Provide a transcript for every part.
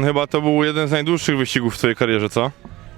chyba to był jeden z najdłuższych wyścigów w twojej karierze, co?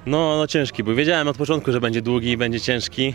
No, no ciężki, bo wiedziałem od początku, że będzie długi i będzie ciężki.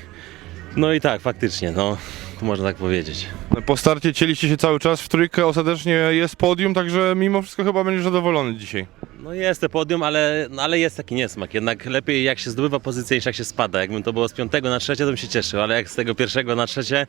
No i tak, faktycznie, no, można tak powiedzieć. Po starcie cieliście się cały czas w trójkę, ostatecznie jest podium, także mimo wszystko chyba będziesz zadowolony dzisiaj. No jest te podium, ale, no, ale jest taki niesmak. Jednak lepiej jak się zdobywa pozycję niż jak się spada. Jakbym to było z piątego na trzecie, to bym się cieszył, ale jak z tego pierwszego na trzecie,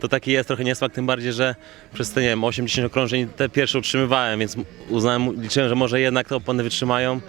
to taki jest trochę niesmak, tym bardziej, że przez te, nie wiem, 80 okrążeń te pierwsze utrzymywałem, więc uznałem, liczyłem, że może jednak te opony wytrzymają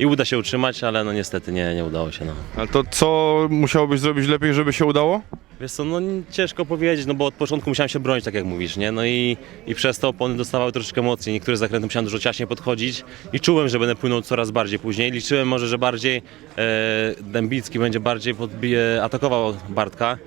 i uda się utrzymać, ale no niestety nie, nie udało się. No. Ale to co musiałobyś zrobić lepiej, żeby się udało? Wiesz co, no ciężko powiedzieć, no bo od początku musiałem się bronić, tak jak mówisz, nie? No i, i przez to opony dostawały troszeczkę mocniej. Niektóre zakręty musiałem dużo ciaśniej podchodzić i czułem, że będę płynął coraz bardziej później. Liczyłem może, że bardziej e, Dębicki będzie bardziej podbije, atakował Bartka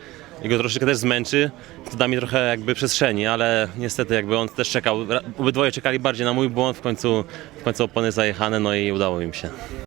i go troszeczkę też zmęczy. To da mi trochę jakby przestrzeni, ale niestety jakby on też czekał. Obydwoje czekali bardziej na mój błąd, w końcu, w końcu opony zajechane, no i udało im się.